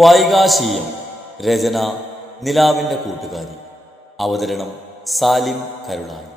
വൈകാശീയം രചന നിലാവിന്റെ കൂട്ടുകാരി. അവതരണം സാലിം കരുളായി.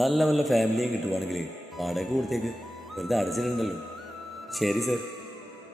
നല്ല നല്ല ഫാമിലിയും കിട്ടുവാണെങ്കിൽ വാടക കൊടുത്തേക്ക്. വെറുതെ അടച്ചിട്ടുണ്ടല്ലോ ശരി സർ.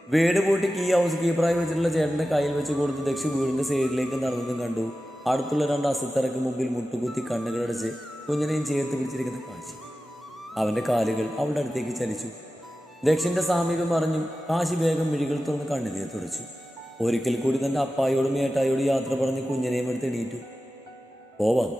വീട് പൂട്ടി കീ ഹൗസ് കീപ്പറായി വെച്ചിട്ടുള്ള ചേട്ടന്റെ കയ്യിൽ വെച്ച് കൊടുത്ത് ദക്ഷ വീടിന്റെ സൈഡിലേക്ക് നടന്നതും കണ്ടു. അടുത്തുള്ള രണ്ട് അസത്തറയ്ക്ക് മുമ്പിൽ മുട്ടുകുത്തി കണ്ണുകളടച്ച് കുഞ്ഞിനെയും ചേർത്ത് പിടിച്ചിരിക്കുന്ന കാശി. അവന്റെ കാലുകൾ അവളുടെ അടുത്തേക്ക് ചലിച്ചു. ദക്ഷിന്റെ സാമീപ്യം അറിഞ്ഞു കാശി വേഗം മിഴികൾ തുറന്ന് കണ്ണുനീർ തുടച്ചു. ഒരിക്കൽ കൂടി തന്റെ അപ്പായോടും ഏട്ടായോടും യാത്ര പറഞ്ഞ് കുഞ്ഞനെയും എടുത്ത് എണീറ്റു. പോവാം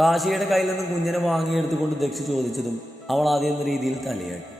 കാശിയുടെ കയ്യിൽ നിന്ന് കുഞ്ഞനെ വാങ്ങിയെടുത്തുകൊണ്ട് ദക്ഷ ചോദിച്ചതും അവൾ ആദ്യം എന്ന രീതിയിൽ തലയാട്ടി.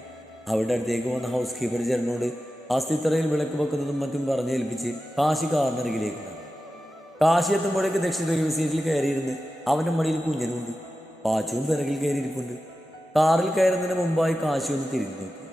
അവരുടെ അടുത്തേക്ക് വന്ന ഹൗസ് കീപ്പർ ചേട്ടനോട് അസ്ഥിത്തറയിൽ വിളക്ക് വെക്കുന്നതും മറ്റും പറഞ്ഞേൽപ്പിച്ച് കാശി കാറിനരികിലേക്ക് നടന്നു. കാശി എത്തുമ്പോഴേക്ക് ദക്ഷ ഡ്രൈവ് സീറ്റിൽ കയറിയിരുന്ന് അവന്റെ മടിയിൽ കുഞ്ഞനുണ്ട് പാച്ചുവും പിറകിൽ കയറിയിരിപ്പുണ്ട്. കാറിൽ കയറുന്നതിന് മുമ്പായി കാശി ഒന്ന് തിരിഞ്ഞു നോക്കി.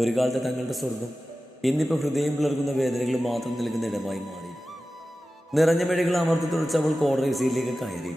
ഒരു കാലത്തെ തങ്ങളുടെ സ്വർഗം ഇന്നിപ്പോൾ ഹൃദയം പിളർക്കുന്ന വേദനകൾ മാത്രം നൽകുന്ന ഇടമായി മാറി. നിറഞ്ഞ മെഴികൾ അമർത്തി തുറച്ച് അവൾ സീറ്റിലേക്ക് കയറി.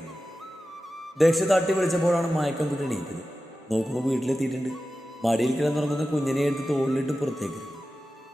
ദക്ഷ തട്ടി വിളിച്ചപ്പോഴാണ് മയക്കം കുട്ടി എണീറ്റത്. നോക്കുമ്പോൾ വീട്ടിലെത്തിയിട്ടുണ്ട്. മടിയിൽ കിടന്നുറങ്ങുന്ന കുഞ്ഞിനെ എടുത്ത് തോളിലിട്ട് പുറത്തേക്ക്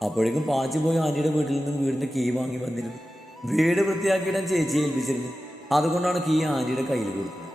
അപ്പോഴേക്കും പാച്ചു പോയി ആന്റിയുടെ വീട്ടിൽ നിന്നും വീടിന്റെ കീ വാങ്ങി വന്നിരുന്നു. വീട് വൃത്തിയാക്കിയിടാൻ ചേച്ചിയെ ഏൽപ്പിച്ചിരുന്നു. അതുകൊണ്ടാണ് കീ ആന്റിയുടെ കയ്യിൽ കൊടുത്തത്.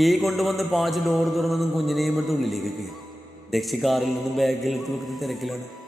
കീ കൊണ്ടുവന്ന് പാച്ച് ഡോർ തുറന്നതും കുഞ്ഞിനെയും എടുത്ത് ഉള്ളിലേക്ക് കയറി. ദക്ഷി കാറിൽ നിന്നും ബാഗിൽ എടുത്ത് വെക്കുന്ന തിരക്കിലാണ്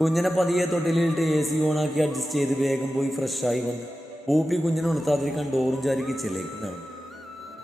കുഞ്ഞിനെ പതിയെ തൊട്ടിലിട്ട് എ സി ഓണാക്കി അഡ്ജസ്റ്റ് ചെയ്ത് വേഗം പോയി ഫ്രഷായി വന്ന്. പൂപ്പി കുഞ്ഞിനെ ഉണർത്താതിരിക്കാൻ ഡോറും ചാരി കിച്ചണിലേക്ക് നടന്നു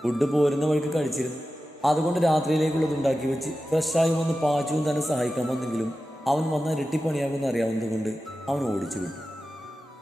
ഫുഡ് പോരുന്ന വഴിക്ക് കഴിച്ചിരുന്നു. അതുകൊണ്ട് രാത്രിയിലേക്കുള്ളത് ഉണ്ടാക്കി വെച്ച് ഫ്രഷായി വന്ന് പാച്ചുവും തന്നെ സഹായിക്കാൻ വന്നെങ്കിലും അവൻ വന്ന ഇരട്ടിപ്പണിയാകുമെന്ന് അറിയാവുന്നതുകൊണ്ട് അവൻ ഓടിച്ചു വിട്ടു.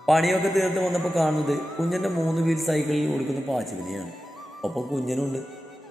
പണിയൊക്കെ തീർത്ത് വന്നപ്പോൾ കാണുന്നത് കുഞ്ഞിന്റെ മൂന്ന് വീൽ സൈക്കിളിൽ ഓടിക്കുന്ന പാച്ചുവിനെയാണ്. ഒപ്പം കുഞ്ഞിനുണ്ട്.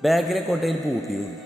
ബാക്കിലെ കൊട്ടയിൽ പൂപ്പിയുണ്ട്.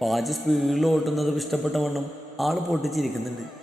പാച്ച് സ്പീഡിൽ ഓട്ടുന്നത് ഇഷ്ടപ്പെട്ട വണ്ണം ആൾ പൊട്ടിച്ചിരിക്കുന്നുണ്ട്.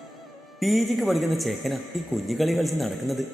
പി ജിക്ക് പഠിക്കുന്ന ചേക്കന ഈ കുഞ്ഞുകളി കളിച്ച് നടക്കുന്നത്.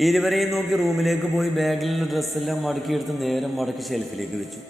ഇരുവരെയും നോക്കി റൂമിലേക്ക് പോയി ബാഗിലുള്ള ഡ്രസ്സെല്ലാം മടക്കിയെടുത്ത് നേരം മടക്കി ഷെൽഫിലേക്ക് വെച്ചു.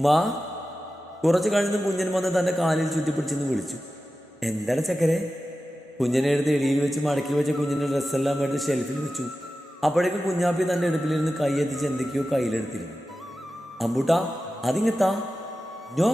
മാ കുറച്ച് കഴിഞ്ഞ് കുഞ്ഞൻ വന്ന് തന്റെ കാലിൽ ചുറ്റിപ്പിടിച്ചെന്ന് വിളിച്ചു. എന്താണ് ചക്കരെ? കുഞ്ഞനെ എടുത്ത് എടിയിൽ വെച്ച് മടക്കി വെച്ച കുഞ്ഞിന്റെ ഡ്രസ്സെല്ലാം എടുത്ത് ഷെൽഫിൽ വെച്ചു. അപ്പോഴേക്കും കുഞ്ഞാപ്പി തന്റെ അടുപ്പിലിരുന്ന് കൈയെത്തിച്ച് എന്തൊക്കെയോ കയ്യിലെടുത്തിരുന്നു. അമ്പൂട്ടാ അതിങ്ങെത്താ? നോ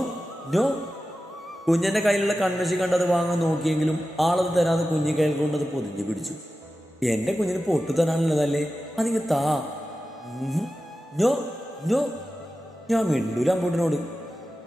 നോ കുഞ്ഞന്റെ കയ്യിലുള്ള കൺമശി കണ്ടത് വാങ്ങാൻ നോക്കിയെങ്കിലും ആളത് തരാതെ കുഞ്ഞി കയ്യിൽ അത് പൊതിഞ്ഞു പിടിച്ചു. എന്റെ കുഞ്ഞിന് പൊട്ടു തരാനുള്ളതല്ലേ? അതിങ്ങ് താ. ഞോ ഞോ. ഞാൻ മിണ്ടൂല അമ്പൂട്ടിനോട്.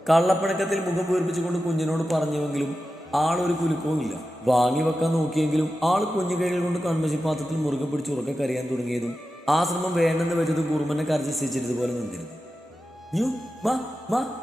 കള്ളപ്പണക്കത്തിൽ മുഖം വീർപ്പിച്ചുകൊണ്ട് കുഞ്ഞിനോട് പറഞ്ഞുവെങ്കിലും ആളൊരു കുലുക്കവും ഇല്ല. വാങ്ങി വെക്കാൻ നോക്കിയെങ്കിലും ആൾ കുഞ്ഞു കൈകൾ കൊണ്ട് കൺവശി പാത്രത്തിൽ മുറുകെ പിടിച്ച് ഉറക്കെ കരയാൻ തുടങ്ങിയതും ആ ശ്രമം വേണ്ടെന്ന് വെച്ചത് കുറുമനെ കരച്ച് ശിച്ചിരുന്നതുപോലെ നിന്നിരുന്നു. മാ മാ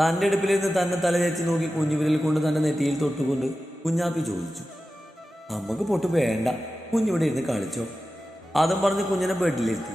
തന്റെ അടുപ്പിലിരുന്ന് തന്നെ തലതേച്ച് നോക്കി കുഞ്ഞുവിരൽ കൊണ്ട് തന്നെ നെറ്റിയിൽ തൊട്ടുകൊണ്ട് കുഞ്ഞാപ്പി ചോദിച്ചു അമ്മയ്ക്ക് പൊട്ട് വേണ്ട. കുഞ്ഞിവിടെ ഇരുന്ന് കളിച്ചോ. അതും പറഞ്ഞ് കുഞ്ഞിനെ ബെഡിലിരുത്തി.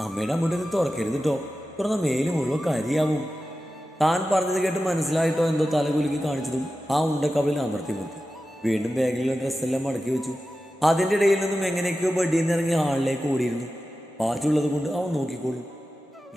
അമ്മയുടെ അമ്മയുടെ തുറക്കരുത് കേട്ടോ തുറന്ന മേൽ മുഴുവൻ കരിയാവും. താൻ പറഞ്ഞത് കേട്ട് മനസ്സിലായിട്ടോ എന്തോ തലകുലുക്കി കാണിച്ചതും ആ ഉണ്ടക്കവളിൽ അമർത്തി മുത്തി വീണ്ടും ബാഗിലുള്ള ഡ്രസ്സെല്ലാം മടക്കി വെച്ചു. അതിന്റെ ഇടയിൽ നിന്നും എങ്ങനെയൊക്കെയോ ബെഡിൽ നിന്ന് ഇറങ്ങി ഹാളിലേക്ക് ഓടിയിരുന്നു. വാച്ചുള്ളത് കൊണ്ട് അവൻ നോക്കിക്കോളും.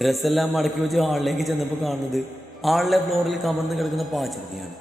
ഡ്രസ്സെല്ലാം മടക്കി വെച്ച് ഹാളിലേക്ക് ചെന്നപ്പോൾ കാണുന്നത് ഹാളിലെ ഫ്ലോറിൽ കമർന്ന് കിടക്കുന്ന പാച്ചുവിനെയാണ്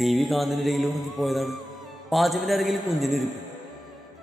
ടി വി കാണുന്നതിനിടയിൽ ഉറങ്ങിപ്പോയതാണ് പാച്ചുവിന്റെ അരകിൽ കുഞ്ഞിനിരിപ്പുണ്ട്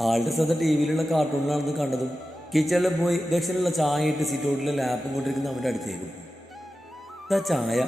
ആളുടെ ശ്രദ്ധ ടി വിയിലുള്ള കാർട്ടൂണിലാണെന്ന് കണ്ടതും കിച്ചണിൽ പോയി ദക്ഷിണുള്ള ചായ ഇട്ട് സിറ്റൗട്ടിലെ ലാപ്പും കൊണ്ടിരിക്കുന്ന അവന്റെ അടുത്തേക്ക് പോയി. ചായ.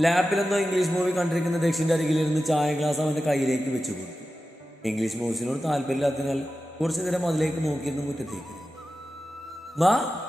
ലാപ്പിലെന്തോ ഇംഗ്ലീഷ് മൂവി കണ്ടിരിക്കുന്ന ദക്ഷിന്റെ അരികിലിരുന്ന് ചായ ഗ്ലാസ് അവന്റെ കയ്യിലേക്ക് വെച്ചു കൊടുത്തു. ഇംഗ്ലീഷ് മൂവീസിനോട് താല്പര്യമില്ലാത്തതിനാൽ കുറച്ചു നേരം അതിലേക്ക് നോക്കിയിരുന്നു മുറ്റത്തേക്ക്. മാ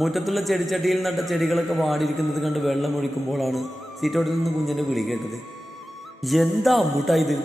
മുറ്റത്തുള്ള ചെടിച്ചട്ടിയിൽ നട്ട ചെടികളൊക്കെ വാടിയിരിക്കുന്നത് കണ്ട് വെള്ളം ഒഴിക്കുമ്പോഴാണ് സീറ്റോട്ടിൽ നിന്ന് കുഞ്ഞിന്റെ വിളി കേട്ടത് എന്താ അമ്പൂട്ടാ ഇത്?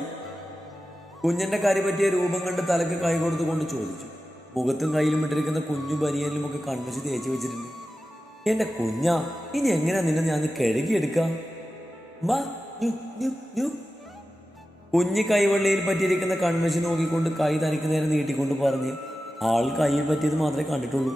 കുഞ്ഞിന്റെ കരി പറ്റിയ രൂപം കണ്ട് തലക്ക് കൈ കൊടുത്തുകൊണ്ട് ചോദിച്ചു. മുഖത്തും കയ്യിലും ഇട്ടിരിക്കുന്ന കുഞ്ഞു ബനിയനിലും ഒക്കെ കൺവശി തേച്ച് വെച്ചിട്ടുണ്ട്. എന്റെ കുഞ്ഞാ ഇനി എങ്ങനെയാ നിന്നെ ഞാൻ കഴുകിയെടുക്കാം. കുഞ്ഞി കൈവെള്ളയിൽ പറ്റിയിരിക്കുന്ന കൺവശി നോക്കിക്കൊണ്ട് കൈ തനിക്ക് നേരെ നീട്ടിക്കൊണ്ട് പറഞ്ഞ് ആൾ കയ്യിൽ പറ്റിയത് മാത്രമേ കണ്ടിട്ടുള്ളൂ.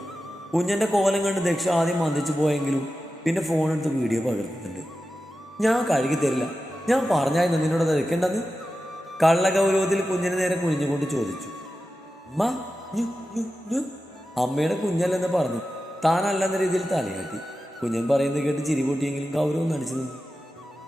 കുഞ്ഞന്റെ കോലം കണ്ട് ദക്ഷ ആദ്യം മന്ദിച്ചു പോയെങ്കിലും പിന്നെ ഫോൺ എടുത്ത് വീഡിയോ പകർത്തുന്നുണ്ട്. ഞാൻ കഴുകി തരില്ല. ഞാൻ പറഞ്ഞായിരുന്നു നിന്നോട് കള്ള കള്ളഗൗരവത്തിൽ കുഞ്ഞിന് നേരെ കുഞ്ഞുകൊണ്ട് ചോദിച്ചു. അമ്മ ഞു, ഞു, ഞു." അമ്മയുടെ കുഞ്ഞല്ലെന്ന് പറഞ്ഞു. താനല്ലെന്ന രീതിയിൽ തലയാട്ടി. കുഞ്ഞൻ പറയുന്നത് കേട്ട് ചിരി പൊട്ടിയെങ്കിലും ഗൗരവം നടിച്ചു നിന്നു.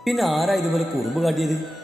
പിന്നെ ആരാ ഇതുപോലെ കുറുമ്പ് കാട്ടിയത്.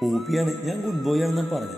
പൂപ്പിയാണ് ഞാൻ ഗുഡ് ബോയ് ആണെന്നാണ് പറഞ്ഞത്.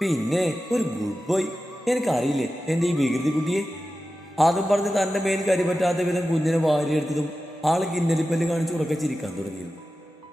പിന്നെ ഒരു ഗുഡ് ബോയ്. എനിക്കറിയില്ലേ എന്റെ ഈ വികൃതി കുട്ടിയെ? അതും പറഞ്ഞ് തന്റെ മേൽ കരിപറ്റാത്ത വിധം കുഞ്ഞിനെ വാരിയെടുത്തതും ആൾ കിന്നലിപ്പല്ല് കാണിച്ച് ഉറക്കെ ചിരിക്കാൻ തുടങ്ങിയിരുന്നു.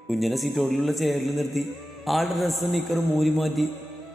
കുഞ്ഞിനെ സീറ്റോട്ടിലുള്ള ചെയറിൽ നിർത്തി ആളുടെ ഡ്രസ്സും നിക്കറും മൂരി മാറ്റി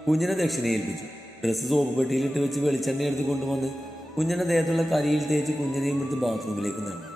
കുഞ്ഞിനെ ദക്ഷിണ ഏൽപ്പിച്ചു. ഡ്രസ്സ് സോപ്പ് പെട്ടിയിലിട്ട് വെച്ച് വെളിച്ചെണ്ണ എടുത്ത് കൊണ്ടുവന്ന് കുഞ്ഞിനെ ദേഹത്തുള്ള കരിയിൽ തേച്ച് കുഞ്ഞിനെയും എടുത്ത് ബാത്റൂമിലേക്ക് നടന്നു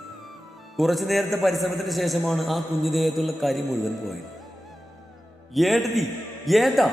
കുറച്ചു നേരത്തെ പരിശ്രമത്തിന് ശേഷമാണ് ആ കുഞ്ഞു ദേഹത്തുള്ള കരി മുഴുവൻ പോയത്. ഏട്ടത്തി ഏട്ടാ!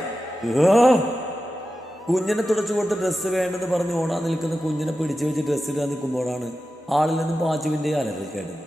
കുഞ്ഞിനെ തുടച്ചു കൊടുത്ത ഡ്രസ്സ് വേണ്ടെന്ന് പറഞ്ഞ് ഓടാൻ നിൽക്കുന്ന കുഞ്ഞിനെ പിടിച്ചു വെച്ച് ഡ്രസ്സ് ഇടാൻ നിൽക്കുമ്പോഴാണ് ആളിൽ നിന്നും പാച്ചുവിന്റെ അലർച്ച കേട്ടത്.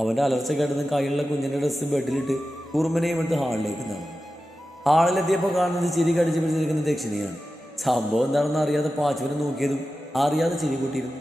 അവന്റെ അലർച്ച കേട്ടത് കയ്യിലുള്ള കുഞ്ഞിന്റെ ഡ്രസ്സ് ബെഡിലിട്ട് കുറുമനെയും എടുത്ത് ഹാളിലേക്ക് നടന്നു. ഹാളിലെത്തിയപ്പോൾ കാണുന്നത് ചിരി കടിച്ചു പിടിച്ചിരിക്കുന്ന ദക്ഷിണയാണ്. സംഭവം എന്താണെന്ന് അറിയാതെ പാച്ചുവിനെ നോക്കിയതും അറിയാതെ ചിരി കൂട്ടിയിരുന്നു.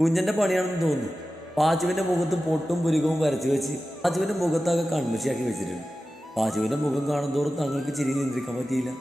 കുഞ്ഞിന്റെ പണിയാണെന്ന് തോന്നുന്നു. പാച്ചുവിന്റെ മുഖത്ത് പൊട്ടും പുരുകവും വരച്ചു വെച്ച് പാച്ചുവിന്റെ മുഖത്തൊക്കെ കൺമശിയാക്കി വെച്ചിട്ടുണ്ട് പാച്ചുവിന്റെ മുഖം കാണുന്നതോറും തങ്ങൾക്ക് ചിരി നിയന്ത്രിക്കാൻ പറ്റിയില്ല.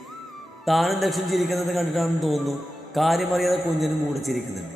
താനും ദക്ഷൻ ചിരിക്കുന്നത് കണ്ടിട്ടാണെന്ന് തോന്നുന്നു. കാര്യമറിയാതെ കുഞ്ഞനും കൂടെ ചിരിക്കുന്നുണ്ട്.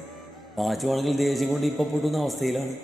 പാച്ചുവാണെങ്കിൽ ദേഷ്യം കൊണ്ട് ഇപ്പൊ പൊട്ടുന്ന അവസ്ഥയിലാണ്.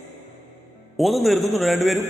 ഒന്ന് നിർത്തുന്നുണ്ട് രണ്ടുപേരും?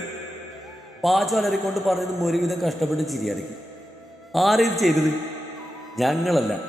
പാച്ചു അലറിക്കൊണ്ട് പറഞ്ഞത് ഒരുവിധം കഷ്ടപ്പെട്ട് ചിരിയടക്കി ആരും ഇത് ചെയ്തത്? ഞങ്ങളല്ല.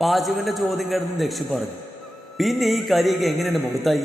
പാച്ചുവിന്റെ ചോദ്യം കേട്ടെന്ന് ദക്ഷി പറഞ്ഞു. പിന്നെ ഈ കരിയൊക്കെ എങ്ങനെ എന്റെ മുഖത്തായി?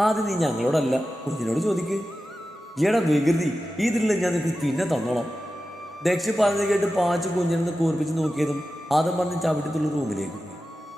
അത് നീ ഞങ്ങളോടല്ല കുഞ്ഞിനോട് ചോദിക്ക്. എടാ വികൃതി ഇതിലുള്ള ഞാൻ നിനക്ക് പിന്നെ തന്നോളാം. ദക്ഷി പറഞ്ഞു കേട്ട് പാച്ചു കുഞ്ഞിനെ കൂർപ്പിച്ച് നോക്കിയതും ആദം പറഞ്ഞ് ചവിട്ടിത്തുള്ള റൂമിലേക്ക്.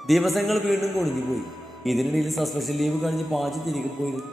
ദിവസങ്ങൾ വീണ്ടും കൊടുങ്ങിപ്പോയി. പോയി ഇതിനിടയിൽ സസ്പെഷ്യൽ ലീവ് കഴിഞ്ഞ് പാച്ചു തിരികെ പോയിരുന്നു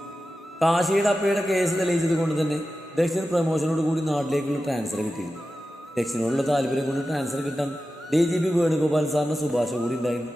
കാശിയുടെ അപ്പയുടെ കേസ് തെളിയിച്ചത് കൊണ്ട് തന്നെ ദക്ഷിണ പ്രമോഷനോട് കൂടി നാട്ടിലേക്കുള്ള ട്രാൻസ്ഫർ കിട്ടിയിരുന്നു ദക്ഷിണോടുള്ള താല്പര്യം കൊണ്ട് ട്രാൻസ്ഫർ കിട്ടാൻ ഡി ജി പി വേണുഗോപാൽ സാറിന് ശുപാർശ കൂടി ഉണ്ടായിരുന്നു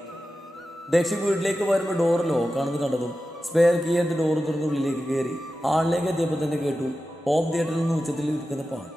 ദക്ഷിൺ വീട്ടിലേക്ക് വരുമ്പോൾ ഡോർ ലോക്കാണെന്ന് കണ്ടതും സ്പെയർ കീ എടുത്ത് ഡോർ തുറന്ന് ഉള്ളിലേക്ക് കയറി ഹാളിലേക്ക് എത്തിയപ്പോൾ തന്നെ കേട്ടു ഹോം തിയേറ്ററിൽ നിന്ന് ഉച്ചത്തിൽ ഇരിക്കുന്ന പാട്ട്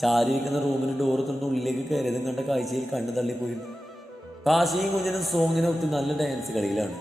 ചാരിയിരിക്കുന്ന റൂമിന് ഡോർ തുറന്ന് ഉള്ളിലേക്ക് കയറിയതും കണ്ട കാഴ്ചയിൽ കണ്ണു തള്ളിപ്പോയിരുന്നു കാശിയും കുഞ്ഞനും സോങ്ങിനെ ഒത്തി നല്ല ഡാൻസ് കളിയിലാണ്.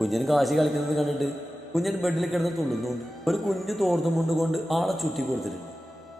കുഞ്ഞൻ കാശി കളിക്കുന്നത് കണ്ടിട്ട് കുഞ്ഞൻ ബെഡിൽ കിടന്ന് തുള്ളുന്നുണ്ട്. ഒരു കുഞ്ഞു തോർത്തും കൊണ്ട് ആളെ ചുറ്റി കൊടുത്തിട്ടുണ്ട്.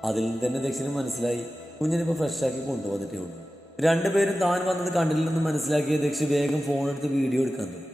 അതിൽ നിന്ന് തന്നെ ദക്ഷിണ മനസ്സിലായി കുഞ്ഞിനിപ്പോൾ ഫ്രഷാക്കി കൊണ്ടുവന്നിട്ടേ ഉള്ളൂ. രണ്ടുപേരും താൻ വന്നത് കണ്ടില്ലെന്ന് മനസ്സിലാക്കിയ ദക്ഷ വേഗം ഫോൺ എടുത്ത് വീഡിയോ എടുക്കാൻ തുടങ്ങി.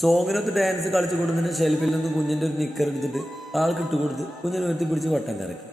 സോങ്ങിനൊത്ത് ഡാൻസ് കളിച്ചു കൊടുത്തതിന്റെ ഷെൽഫിൽ നിന്ന് കുഞ്ഞിന്റെ ഒരു നിക്കർ എടുത്തിട്ട് ആൾക്ക് ഇട്ടുകൊടുത്ത് കുഞ്ഞിനെ ഉയർത്തി പിടിച്ച് വട്ടം കറക്കി.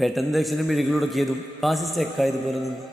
പെട്ടെന്ന് ദക്ഷിണ മിഴികളുടക്കിയതും കാശി സ്റ്റെക്കായതുപോലെ നിന്നു.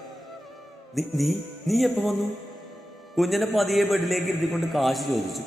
"നീ- നീ എപ്പ വന്നു? കുഞ്ഞനെ പതിയെ ബെഡിലേക്ക് ഇരുത്തിക്കൊണ്ട് കാശി ചോദിച്ചു.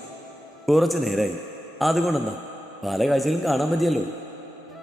കുറച്ച് നേരായി. അതുകൊണ്ടെന്താ? പല കാഴ്ചകളും കാണാൻ പറ്റിയല്ലോ.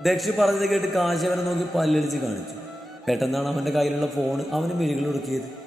ദക്ഷി പറഞ്ഞത് കേട്ട് കാശി അവനെ നോക്കി പല്ലടിച്ച് കാണിച്ചു. പെട്ടെന്നാണ് അവന്റെ കയ്യിലുള്ള ഫോൺ അവന് മിഴികളുടക്കിയത്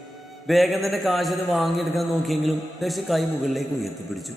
വേഗം തന്നെ കാശ് അത് വാങ്ങിയെടുക്കാൻ നോക്കിയെങ്കിലും ദക്ഷി കൈ മുകളിലേക്ക് ഉയർത്തിപ്പിടിച്ചു.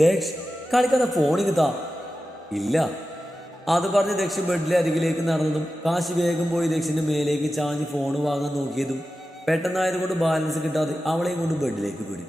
ദക്ഷ് കളിക്കാതെ ഫോൺ താ. ഇല്ല അത് പറഞ്ഞ് ദക്ഷൻ ബെഡിലെ അരികിലേക്ക് നടന്നതും കാശി വേഗം പോയി ദക്ഷിന്റെ മേലേക്ക് ചാഞ്ഞ് ഫോൺ വാങ്ങാൻ നോക്കിയതും പെട്ടെന്നായതുകൊണ്ട് ബാലൻസ് കിട്ടാതെ അവളെയും കൊണ്ട് ബെഡിലേക്ക് പിടി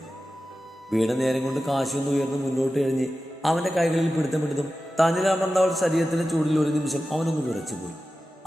വീണ നേരം കൊണ്ട് കാശി ഒന്ന് ഉയർന്ന് മുന്നോട്ട് എഴിഞ്ഞ് അവന്റെ കൈകളിൽ പിടുത്തം തന്നിലമർന്ന അവൾ ശരീരത്തിന്റെ ചൂടിൽ ഒരു നിമിഷം അവനൊന്ന് വിറച്ചുപോയി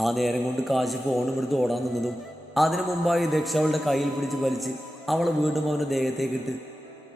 ആ നേരം കൊണ്ട് കാശി ഫോണും എടുത്ത് ഓടാൻ നിന്നതും അതിനു മുമ്പായി ദക്ഷ അവളുടെ കയ്യിൽ പിടിച്ച് വലിച്ച് അവളെ വീണ്ടും അവന്റെ ദേഹത്തേക്ക് ഇട്ട്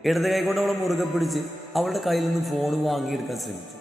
ഇടത് കൈ കൊണ്ട് അവളെ മുറുകെ പിടിച്ച് അവളുടെ കയ്യിൽ നിന്ന് ഫോൺ വാങ്ങിയെടുക്കാൻ ശ്രമിച്ചു.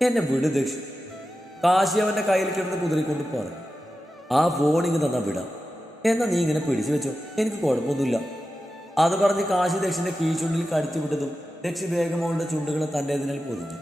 എന്നെ വിട് ദക്ഷ. കാശി അവന്റെ കയ്യിൽ കിടന്ന് കുതിരിക്കൊണ്ട് പറഞ്ഞു ആ ഫോണിങ് തന്നാൽ വിടാം. എന്നാ നീ ഇങ്ങനെ പിടിച്ചു വെച്ചോ? എനിക്ക് കുഴപ്പമൊന്നുമില്ല. അത് പറഞ്ഞ് കാശി ദക്ഷിന്റെ കീഴ്ചുണ്ടിൽ കടിച്ചു വിട്ടതും ദക്ഷി വേഗം അവളുടെ ചുണ്ടുകളെ തന്റെതിനാൽ പൊതിഞ്ഞു.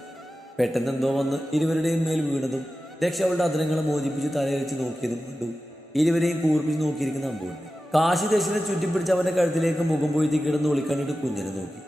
പെട്ടെന്ന് എന്തോ വന്ന് ഇരുവരുടെയും മേൽ വീണതും ദക്ഷ അവളുടെ അതിരങ്ങളെ മോചിപ്പിച്ച് തലയിച്ച് നോക്കിയതും കണ്ടു. ഇരുവരെയും കൂർപ്പിച്ച് നോക്കിയിരിക്കുന്ന അമ്പുണ്ട്. കാശി ദക്ഷിനെ ചുറ്റിപ്പിടിച്ച് അവന്റെ കഴുത്തിലേക്ക് മുഖം പൊഴുത്തി കിടന്ന് ഒളിക്കണ്ടിട്ട് കുഞ്ഞിനെ നോക്കി.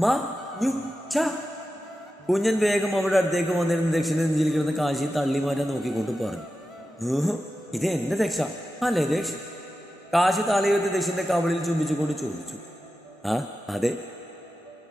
മാ കുഞ്ഞൻ വേഗം അവിടെ അടുത്തേക്ക് വന്നിരുന്ന ദക്ഷിണേന്ത്യയിൽ കിടന്ന കാശി തള്ളിമാരെ നോക്കിക്കൊണ്ട് പറഞ്ഞു. "ഊഹ്, ഇത് എന്റെ ദക്ഷ അല്ലേ ദക്ഷ കാശി തലയുയർത്തി ദക്ഷിന്റെ കവളിൽ ചുംബിച്ചുകൊണ്ട് ചോദിച്ചു. ആ അതെ.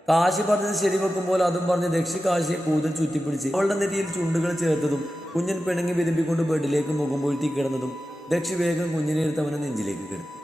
കാശി പറഞ്ഞത് ശരി വെക്കുമ്പോൾ അതും പറഞ്ഞ് ദക്ഷി കാശിയെ കൂടുതൽ ചുറ്റിപ്പിടിച്ച് അവളുടെ നെറ്റിയിൽ ചുണ്ടുകൾ ചേർത്തതും കുഞ്ഞൻ പിണങ്ങി വിതമ്പിക്കൊണ്ട് ബെഡിലേക്ക് മുഖം പൊഴുത്തി കിടന്നതും ദക്ഷി വേഗം കുഞ്ഞിനെ എടുത്ത് അവനെ നെഞ്ചിലേക്ക് കിടത്തി.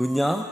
കുഞ്ഞാ.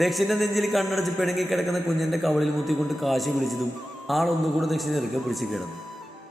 ദക്ഷിന്റെ നെഞ്ചിൽ കണ്ണടച്ച് പിണങ്ങി കിടക്കുന്ന കുഞ്ഞന്റെ കവളിൽ മുത്തിക്കൊണ്ട് കാശി വിളിച്ചതും ആളൊന്നുകൂടെ ദക്ഷിണ പിടിച്ചു കിടന്നു.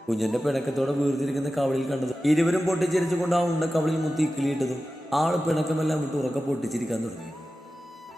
കുഞ്ഞിന്റെ പിണക്കത്തോടെ വീർത്തിരിക്കുന്ന കവളിൽ കണ്ടത് ഇരുവരും പൊട്ടിച്ചിരിച്ചുകൊണ്ട് ആ ഉണ്ട കവളിൽ മുത്തി കിളിയിട്ടതും ആൾ പിണക്കമെല്ലാം വിട്ട് ഉറക്കെ പൊട്ടിച്ചിരിക്കാൻ തുടങ്ങി.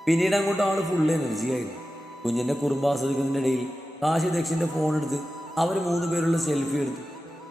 പിന്നീട് അങ്ങോട്ട് ആൾ ഫുൾ എനർജി ആയിരുന്നു. കുഞ്ഞിന്റെ കുറുമ്പ് ആസ്വദിക്കുന്നതിനിടയിൽ കാശി ദക്ഷിന്റെ ഫോൺ എടുത്ത് അവർ മൂന്ന് പേരുള്ള സെൽഫി എടുത്തു.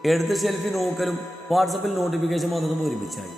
എടുത്ത സെൽഫി നോക്കലും വാട്സപ്പിൽ നോട്ടിഫിക്കേഷൻ വന്നതും ഒരുമിച്ചായി.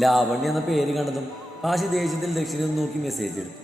ലാവണ്യ എന്ന പേര് കണ്ടതും കാശി ദേഷ്യത്തിൽ ദക്ഷിണ നോക്കി മെസ്സേജ് എടുത്തു.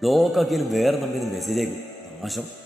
ബ്ലോക്കാക്കിയാലും വേറെ നമ്പറിൽ മെസ്സേജ് അയക്കും. നാശം.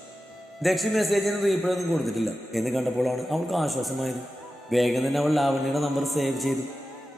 ദക്ഷി മെസ്സേജിന് റീപ്ലൈ ഒന്നും കൊടുത്തിട്ടില്ല. എന്ന് കണ്ടപ്പോഴാണ് അവൾക്ക് ആശ്വാസമായത്. വേഗം തന്നെ അവൾ ലാവണ്യയുടെ നമ്പർ സേവ് ചെയ്തു.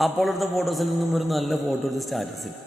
അപ്പോൾ എടുത്ത ഫോട്ടോസിൽ നിന്നും ഒരു നല്ല ഫോട്ടോ എടുത്ത് സ്റ്റാറ്റസ് ഇട്ടു.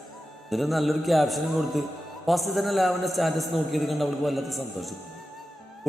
എന്നിട്ട് നല്ലൊരു ക്യാപ്ഷനും കൊടുത്ത് ഫസ്റ്റ് തന്നെ ലാവണ്യ സ്റ്റാറ്റസ് നോക്കിയത് കണ്ട് അവൾക്ക് വല്ലാത്ത സന്തോഷം.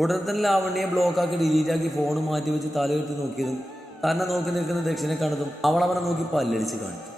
ഉടനെ തന്നെ ലാവണ്യെ ബ്ലോക്കാക്കി ഡിലീറ്റ് ആക്കി ഫോൺ മാറ്റി വെച്ച് തലയുയർത്തി നോക്കിയതും തന്നെ നോക്കി നിൽക്കുന്ന ദക്ഷിണെ കണ്ടതും അവൾ അവനെ നോക്കി പല്ലടിച്ച് കാണിച്ചു.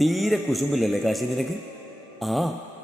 തീരെ കുശുമ്പില്ലല്ലേ കാശി നിനക്ക്? ആ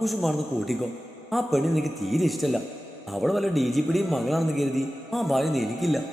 കുശുമാണെന്ന് കൂട്ടിക്കോ. ആ പെണ്ണിന് എനിക്ക് തീരെ ഇഷ്ടമല്ല അവൾ വല്ല ഡി ജി പിടിയും മകളാണെന്ന് കരുതി ആ ഭാര്യ എനിക്കില്ല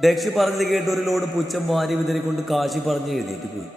ദക്ഷി പറഞ്ഞത് കേട്ട് ഒരു ലോഡ് പുച്ഛം ഭാര്യ വിതറിക്കൊണ്ട് കാശി പറഞ്ഞ് എഴുന്നേറ്റ് പോയി.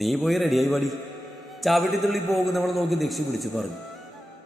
നീ പോയി റെഡിയായി പാടി ചവിട്ടിത്തുള്ളി പോകുന്നവളെ നോക്കി ദക്ഷി പിടിച്ചു പറഞ്ഞു.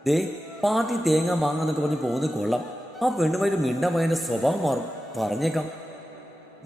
ദേ പാർട്ടി തേങ്ങ മാങ്ങ എന്നൊക്കെ പറഞ്ഞ് പോകുന്നത് കൊള്ളാം. ആ പെണ്ണുമായിട്ട് മിണ്ടാൻ പോയതിന്റെ സ്വഭാവം മാറും. പറഞ്ഞേക്കാം.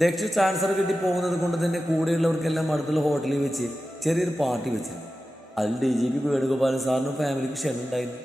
ദക്ഷ ചാൻസർ കിട്ടി പോകുന്നത് കൊണ്ട് തന്നെ കൂടെയുള്ളവർക്കെല്ലാം അടുത്തുള്ള ഹോട്ടലിൽ വെച്ച് ചെറിയൊരു പാർട്ടി വെച്ചിരുന്നു. അതിൽ ഡി ജി പി വേണുഗോപാലൻ സാറിനും ഫാമിലിക്ക് ക്ഷണുണ്ടായിരുന്നു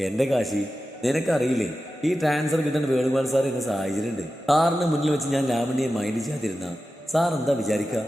എന്റെ കാശി നിനക്കറിയില്ലേ ഈ ട്രാൻസ്ഫർ കിട്ടാൻ വേണുഗോപാൽ സാർ എന്ന സാഹചര്യമുണ്ട് സാറിന് മുന്നിൽ വെച്ച് ഞാൻ ലാവണ്യെ മൈൻഡ് ചെയ്യാതിരുന്ന. സാർ എന്താ വിചാരിക്കുക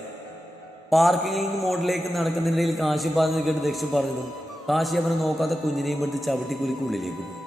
പാർക്കിംഗ് മോഡിലേക്ക് നടക്കുന്നതിനിടയിൽ കാശി പറഞ്ഞു കേട്ട് ദക്ഷ പറഞ്ഞു കാശി അവനെ നോക്കാത്ത കുഞ്ഞിനെയും എടുത്ത് ചവിട്ടിക്കുലിക്കുള്ളിലേക്ക് പോയി.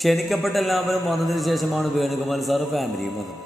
ക്ഷണിക്കപ്പെട്ട എല്ലാവരും വന്നതിന് ശേഷമാണ് വേണുഗോപാൽ സാറ് ഫാമിലിയും വന്നത്.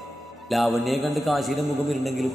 ലാവണ്യെ കണ്ട് കാശിയുടെ മുഖം ഇരുണ്ടെങ്കിലും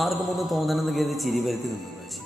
ആർക്കും ഒന്ന് തോന്നണമെന്ന് കരുതി ചിരി വരുത്തി നിന്നു കാശി.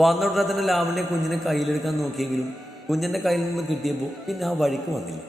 വന്ന ഉടനെ തന്നെ ലാവണ്യ കുഞ്ഞിനെ കയ്യിലെടുക്കാൻ നോക്കിയെങ്കിലും കുഞ്ഞിന്റെ കയ്യിൽ നിന്ന് കിട്ടിയപ്പോൾ പിന്നെ ആ വഴിക്ക് വന്നില്ല.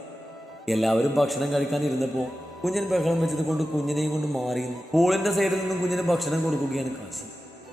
എല്ലാവരും ഭക്ഷണം കഴിക്കാൻ ഇരുന്നപ്പോൾ കുഞ്ഞൻ ബഹളം വെച്ചത് കൊണ്ട് കുഞ്ഞിനെയും കൊണ്ട് മാറി പൂളിന്റെ സൈഡിൽ നിന്നും കുഞ്ഞിന് ഭക്ഷണം കൊടുക്കുകയാണ് കാശി.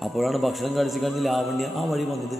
അപ്പോഴാണ് ഭക്ഷണം കഴിച്ചു കഴിഞ്ഞ് ലാവണ്യ ആ വഴി വന്നത്.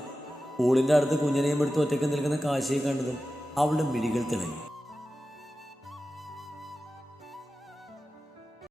പൂളിന്റെ അടുത്ത് കുഞ്ഞിനെയും എടുത്ത് ഒറ്റയ്ക്ക് നിൽക്കുന്ന കാശിയെ കണ്ടതും അവളുടെ മിഴികൾ തിളങ്ങി.